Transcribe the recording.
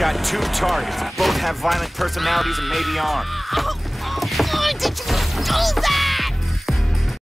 got two targets. Both have violent personalities and may be armed.